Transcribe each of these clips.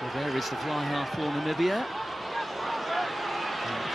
Well, there is the fly half for Namibia. And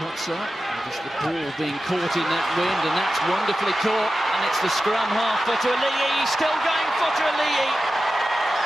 Kotzé, just the ball being caught in that wind, and that's wonderfully caught. And it's the scrum half Fotuali'i. He's still going Fotuali'i.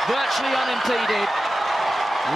Virtually unimpeded.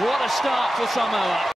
What a start for Samoa.